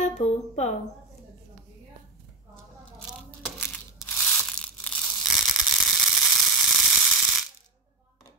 Purple bowl.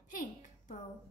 Pink bowl.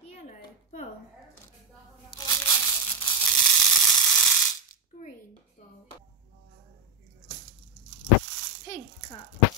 Yellow bowl. Green bowl. Pink cup.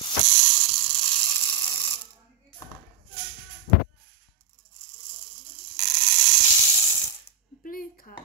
Cup.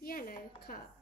Yellow cup.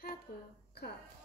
Purple cup.